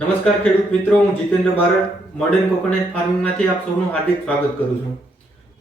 નમસ્કાર ખેડૂત મિત્રો, હું જીતેન્દ્ર બારડ મોડર્ન કોકોનટ ફાર્મિંગમાંથી આપ સૌનું હાર્દિક સ્વાગત કરું છું.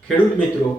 ખેડૂત મિત્રો,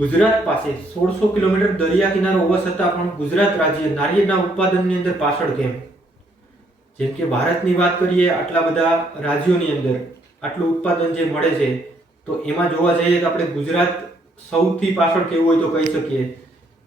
ગુજરાત પાસે સોળસો કિલોમીટર દરિયા કિનારો હોવા છતાં પણ ગુજરાત રાજ્ય નારિયેળના ઉત્પાદનની અંદર પાછળ કેમ? જેમ કે ભારતની વાત કરીએ આટલા બધા રાજ્યોની અંદર, આટલું ઉત્પાદન જે મળે છે, તો એમાં જોવા જઈએ તો આપણે ગુજરાત સૌથી પાછળ કેવું હોય તો કહી શકીએ.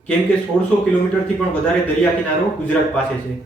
કેમ કે સોળસો કિલોમીટરથી પણ વધારે દરિયા કિનારો ગુજરાત પાસે છે.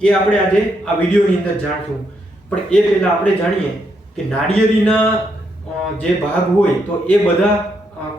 એ આપણે આજે આ વિડીયોની અંદર જાણશું. પણ એ પહેલાં આપણે જાણીએ કે નાળિયેરીના જે ભાગ હોય તો એ બધા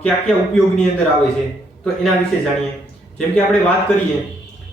ક્યાં કયા ઉપયોગની અંદર આવે છે. તો એના વિશે જાણીએ. જેમ કે આપણે વાત કરીએ,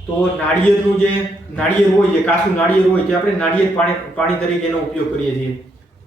તો નાળિયેરનું જે નાળિયેર હોય, જે કાસું નાળિયેર હોય, તે આપણે નાળિયેર પાણી પાણી તરીકે એનો ઉપયોગ કરીએ છીએ.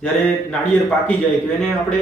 જ્યારે નાળિયેર પાકી જાય, તો એને આપણે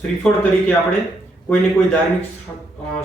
શ્રીફળ તરીકે આપણે કોઈને કોઈ ધાર્મિક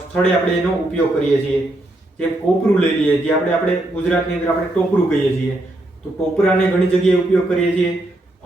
સ્થળે આપણે એનો ઉપયોગ કરીએ છીએ. જેમ કોપરું લઈ લઈએ, જે આપણે આપણે ગુજરાતની અંદર આપણે ટોપરું કહીએ છીએ. તો ટોપરાને ઘણી જગ્યાએ ઉપયોગ કરીએ છીએ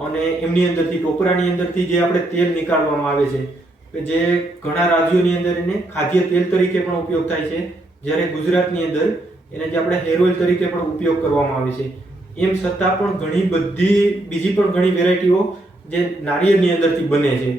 અને એમની અંદરથી ટોપરાની અંદરથી જે આપણે તેલ નીકાળવામાં આવે છે, કે જે ઘણા રાજ્યોની અંદર એને ખાદ્ય તેલ તરીકે પણ ઉપયોગ થાય છે. જ્યારે ગુજરાતની અંદર એને જે આપણે હેર ઓઇલ તરીકે પણ ઉપયોગ કરવામાં આવે છે. એમ છતાં પણ ઘણી બધી, બીજી પણ ઘણી વેરાયટીઓ જે નારિયેળની અંદરથી બને છે.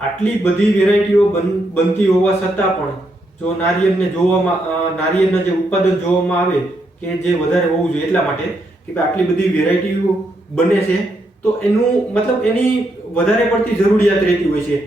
આટલી બધી વેરાયટીઓ બન બનતી હોવા છતાં પણ જો નારિયેળને જોવામાં નારિયેળના જે ઉત્પાદન જોવામાં આવે કે જે વધારે હોવું જોઈએ એટલા માટે કે આટલી બધી વેરાયટીઓ બને છે, તો એનું મતલબ એની વધારે પડતી જરૂરિયાત રહેતી હોય છે.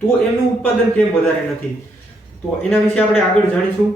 તો એનું ઉત્પાદન કેમ વધારે નથી? તો એના વિશે આપણે આગળ જાણીશું.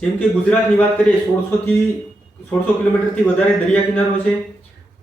જેમ કે ગુજરાતની વાત કરીએ, સોળસોથી, સોળસો કિલોમીટરથી વધારે દરિયા કિનારો છે.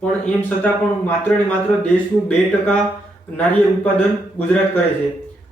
પણ એમ છતાં પણ માત્ર ને માત્ર દેશનું બે ટકા નારિયેળ ઉત્પાદન ગુજરાત કરે છે.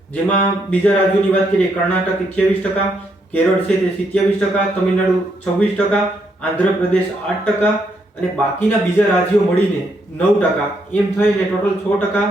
જેમાં બીજા રાજ્યોની વાત કરીએ, કર્ણાટક અઠ્યાવીસ ટકા, કેરળ છે તે સિત્યાવીસ ટકા, તમિલનાડુ છવ્વીસ ટકા, આંધ્રપ્રદેશ આઠ ટકા અને બાકીના બીજા રાજ્યો મળીને નવ ટકા. એમ થઈને ટોટલ છ ટકા.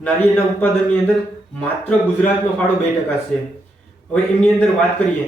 નારિયેળના ઉત્પાદનની અંદર માત્ર ગુજરાતનો ફાળો બે ટકા છે. હવે એમની અંદર વાત કરીએ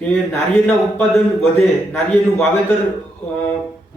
કે નારિયેળના ઉત્પાદન વધે, નારિયેળનું વાવેતર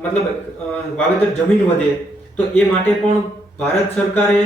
મતલબ વાવેતર જમીન વધે, તો એ માટે પણ ભારત સરકારે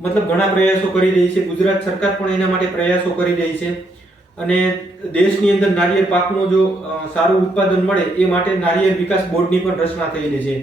મતલબ ઘણા પ્રયાસો કરી રહી છે. ગુજરાત સરકાર પણ એના માટે પ્રયાસો કરી રહી છે. અને દેશની અંદર નારિયેળ પાકનું જો સારું ઉત્પાદન મળે, એ માટે નારિયેળ વિકાસ બોર્ડની પણ રચના થયેલી છે.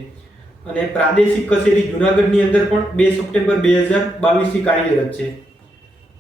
અને પ્રાદેશિક કચેરી જુનાગઢની અંદર પણ બે સપ્ટેમ્બર બે હજાર બાવીસથી કાર્યરત છે.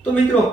તો મિત્રો,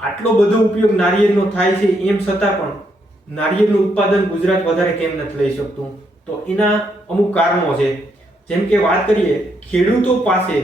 આટલો બધો ઉપયોગ નારિયેળનો થાય છે એમ છતાં પણ નારિયેળનું ઉત્પાદન ગુજરાત વધારે કેમ નથી લઈ શકતું? તો એના અમુક કારણો છે. જેમ કે વાત કરીએ, ખેડૂતો પાસે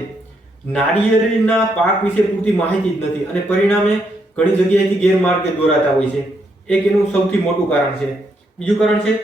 નારિયેળીના પાક વિશે પૂરતી માહિતી જ નથી અને પરિણામે ઘણી જગ્યાએથી ગેરમાર્ગે દોરાતા હોય છે. એક એનું સૌથી મોટું કારણ છે. બીજું કારણ છે,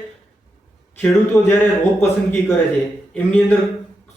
ખેડૂતો જ્યારે રોપ પસંદગી કરે છે, એમની અંદર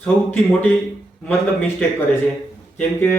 સૌથી મોટી મતલબ મિસ્ટેક કરે છે. જેમ કે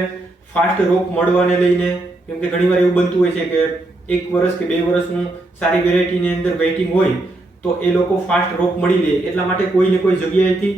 ફાસ્ટ રોપ મળવાને લઈને, કેમ કે ઘણીવાર એવું બનતું હોય છે કે એક વર્ષ કે બે વર્ષનું સારી વેરાયટીની અંદર વેઇટિંગ હોય, તો એ લોકો ફાસ્ટ રોપ મળી લે. એટલા માટે કોઈ ને કોઈ જગ્યાએથી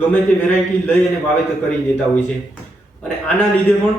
ગમે તે વેરાયટી લઈ અને વાવેતર કરી દેતા હોય છે. અને આના લીધે પણ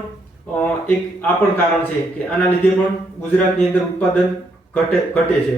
એક આ પણ કારણ છે કે આના લીધે પણ ગુજરાતની અંદર ઉત્પાદન ઘટે ઘટે છે.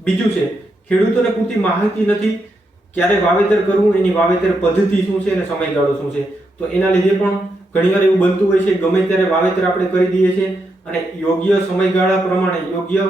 બીજું છે, ખેડૂતોને પૂરતી માહિતી નથી ક્યારે વાવેતર કરવું, એની વાવેતર પદ્ધતિ શું છે અને સમયગાળો શું છે. તો એના લીધે પણ ઘણીવાર એવું બનતું હોય છે, ગમે ત્યારે વાવેતર આપણે કરી દઈએ છીએ અને યોગ્ય સમયગાળા પ્રમાણે, યોગ્ય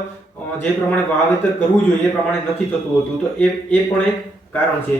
જે પ્રમાણે વાવેતર કરવું જોઈએ એ પ્રમાણે નથી થતું હોતું. તો એ એ પણ એક કારણ છે.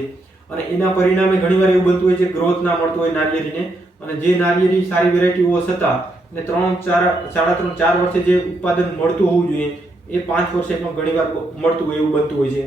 અને એના પરિણામે ઘણીવાર એવું બનતું હોય છે, ગ્રોથ ના મળતું હોય નારિયેળીને અને જે નારિયેળી સારી વેરાયટી હોવા છતાં ને ત્રણ ચાર સાડા ત્રણ ચાર વર્ષે જે ઉત્પાદન મળતું હોવું જોઈએ, એ પાંચ વર્ષે પણ ઘણીવાર મળતું હોય એવું બનતું હોય છે.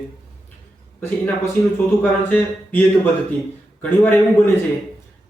પછી એના પછીનું ચોથું કારણ છે પિયત પદ્ધતિ. ઘણીવાર એવું બને છે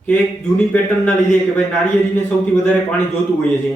કે જૂની પેટર્નના લીધે કે ભાઈ નારિયેળીને સૌથી વધારે પાણી જોતું હોઈએ છે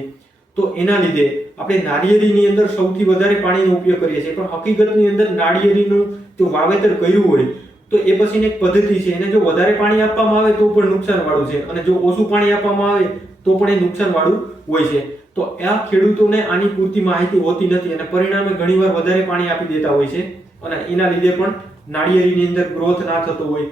તો એના લીધે આપણે નારિયેળીની અંદર સૌથી વધારે પાણીનો ઉપયોગ કરીએ છીએ. પણ હકીકતની અંદર નારિયેળીનું જો વાવેતર કર્યું હોય તો એ પછીની એક પદ્ધતિ છે. એને જો વધારે પાણી આપવામાં આવે તો પણ નુકસાન વાળું છે. અને જો ઓછું પાણી આપવામાં આવે તો પણ એ નુકસાન વાળું હોય છે. તો આ ખેડૂતોને આની પૂરતી માહિતી હોતી નથી અને પરિણામે ઘણીવાર વધારે પાણી આપી દેતા હોય છે. અને એના લીધે પણ નાળિયેરીની અંદર ગ્રોથ ના થતો હોય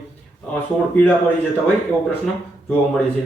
છોડ પીળા પડી જતા હોય એવો પ્રશ્ન જોવા મળે છે.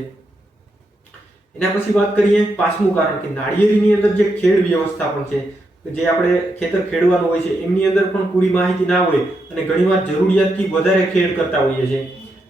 એના પછી વાત કરીએ પાંચમું કારણ કે નાળિયેરીની અંદર જે ખેડ વ્યવસ્થા પણ છે જે આપણે ખેતર ખેડવાનું હોય છે, એમની અંદર પણ પૂરી માહિતી ના હોય અને ઘણીવાર જરૂરિયાતથી વધારે ખેડ કરતા હોઈએ છીએ.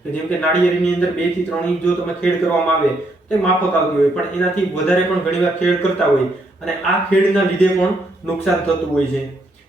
જેમ કે નાળિયેરીની અંદર બેથી ત્રણ ઇંચ જો તમે ખેડ કરવામાં આવે, તો માફક આવતી હોય, પણ એનાથી વધારે પણ ઘણીવાર ખેડ કરતા હોય અને આ ખેડના લીધે પણ નુકસાન થતું હોય છે.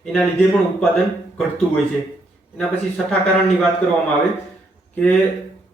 એના લીધે પણ ઉત્પાદન ઘટતું હોય છે. એના પછી છઠ્ઠા કારણની વાત કરવામાં આવે કે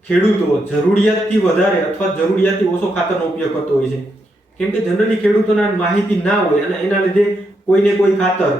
ખેડૂતો જરૂરિયાતથી વધારે અથવા જરૂરિયાતથી ઓછો ખાતરનો ઉપયોગ કરતો હોય છે. કેમ કે જનરલી ખેડૂતોના માહિતી ના હોય અને એના લીધે કોઈને કોઈ ખાતર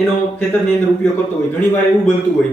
એનો ખેતરની અંદર ઉપયોગ કરતો હોય. ઘણીવાર એવું બનતું હોય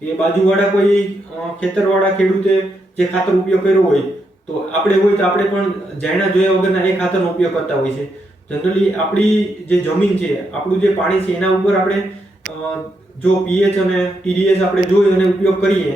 કે બાજુવાળા કોઈ ખેતરવાળા ખેડૂતે જે ખાતર ઉપયોગ કર્યો હોય, તો આપણે હોય તો આપણે પણ જાણ્યા જોયા વગરના એ ખાતરનો ઉપયોગ કરતા હોય છે. જનરલી આપણી જે જમીન છે, આપણું જે પાણી છે, એના ઉપર આપણે જો પીએચ અને ટીડીએસ આપણે જોઈ અને ઉપયોગ કરીએ,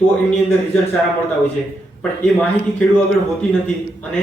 તો એમની અંદર રિઝલ્ટ સારા મળતા હોય છે. પણ એ માહિતી ખેડૂત આગળ હોતી નથી અને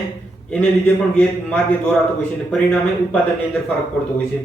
એને લીધે પણ ગેરમાર્ગે દોરાતો હોય છે અને પરિણામે ઉત્પાદનની અંદર ફરક પડતો હોય છે.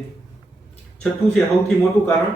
છઠ્ઠું છે, સૌથી મોટું કારણ,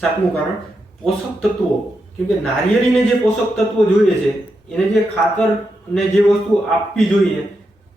સાતમું કારણ, પોષક તત્વો. કેમ નારિયેળીને જે પોષક તત્વો જોઈએ છે, એને જે ખાતર ને જે વસ્તુ આપવી જોઈએ,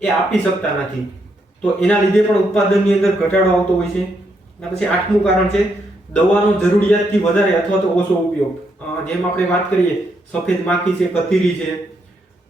એ આપી શકતા નથી. તો એના લીધે પણ ઉત્પાદનની અંદર ઘટાડો આવતો હોય છે. અને પછી આઠમું કારણ છે, દવાનો જરૂરિયાતથી વધારે અથવા તો ઓછો ઉપયોગ. જેમ આપણે વાત કરીએ, સફેદ માખી છે, કથીરી છે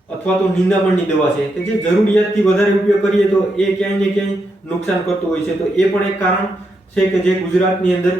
અથવા તો નિંદામણની દવા છે. કે જે જરૂરિયાતથી વધારે ઉપયોગ કરીએ તો એ ક્યાંય ને ક્યાંય નુકસાન કરતું હોય છે. તો એ પણ એક કારણ છે કે જે ગુજરાતની અંદર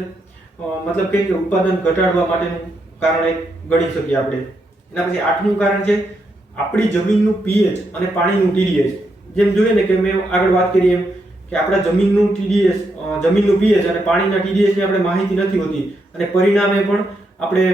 મતલબ કે ઉત્પાદન ઘટાડવા માટેનું કારણ એક ગણી શકીએ આપણે. એના પછી આઠમું કારણ છે, આપણી જમીનનું પીએચ અને પાણીનું ટીડીએસ જેમ જોઈએ ને કે મેં આગળ વાત કરી એમ કે આપણા જમીનનું ટીડીએસ જમીનનું પીએચ અને પાણીના ટીડીએસની આપણે માહિતી નથી હોતી. અને પરિણામે પણ આપણે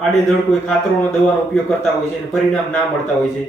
આડેધડ કોઈ ખાતરોનો દવાનો ઉપયોગ કરતા હોય છે અને પરિણામ ના મળતા હોય છે,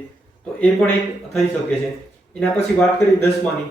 તો એ પણ એક થઈ શકે છે. એના પછી વાત કરી દસમાની,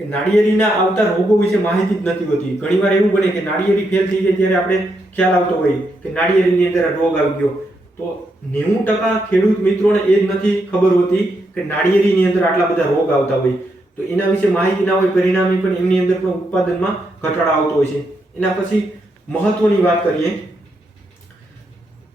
કે નાળિયેરીના આવતા રોગો વિશે માહિતી જ નથી હોતી. ઘણીવાર એવું બને કે નાળિયેરી ફેલ થઈ જાય ત્યારે આપણે ખ્યાલ આવતો હોય કે નાળિયેરીની અંદર રોગ આવી ગયો. તો નેવું ટકા ખેડૂત મિત્રોને એ જ નથી ખબર હોતી કે નાળિયેરીની અંદર આટલા બધા રોગ આવતા હોય. તો એના વિશે માહિતી ના હોય, પરિણામે પણ એમની અંદર પણ ઉત્પાદનમાં ઘટાડો આવતો હોય છે. એના પછી મહત્વની વાત કરીએ.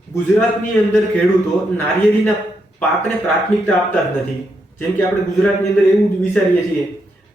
ગુજરાતની અંદર ખેડૂતો નારિયેળીના પાકને પ્રાથમિકતા આપતા જ નથી. જેમ કે આપણે ગુજરાતની અંદર એવું જ વિચારીએ છીએ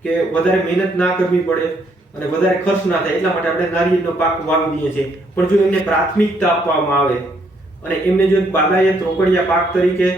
કે વધારે મહેનત ના કરવી પડે અને વધારે ખર્ચ ના થાય, એટલા માટે આપણે નારિયેળનો પાક વાવી દઈએ છીએ. પણ જો એમને પ્રાથમિકતા આપવામાં આવે અને એમને જો બાગાયત રોકડિયા પાક તરીકે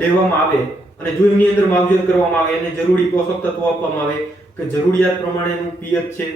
લેવામાં આવે અને જો એમની અંદર માવજત કરવામાં આવે, એને જરૂરી પોષક તત્વો આપવામાં આવે, કે જરૂરિયાત પ્રમાણેનું પિયત છે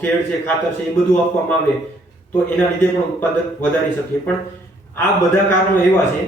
ખેડ છે, ખાતર છે, એ બધું આપવામાં આવે તો એના લીધે પણ ઉત્પાદન વધારી શકીએ. પણ આ બધા કારણો એવા છે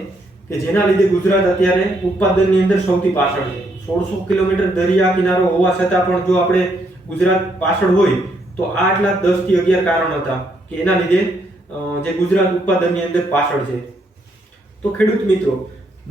કે જેના લીધે ગુજરાત અત્યારે ઉત્પાદનની અંદર સૌથી પાછળ છે. સોળસો કિલોમીટર દરિયા કિનારો હોવા છતાં પણ જો આપણે ગુજરાત પાછળ હોય તો આ આટલા દસથી અગિયાર કારણ હતા કે એના લીધે જે ગુજરાત ઉત્પાદનની અંદર પાછળ છે. તો ખેડૂત મિત્રો,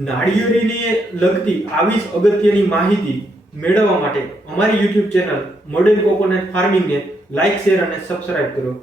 નાળિયેરીને લગતી આવી જ અગત્યની માહિતી મેળવવા માટે અમારી યુટ્યુબ ચેનલ મોડર્ન કોકોનટ ફાર્મિંગને લાઇક શેર અને સબસ્ક્રાઇબ કરો.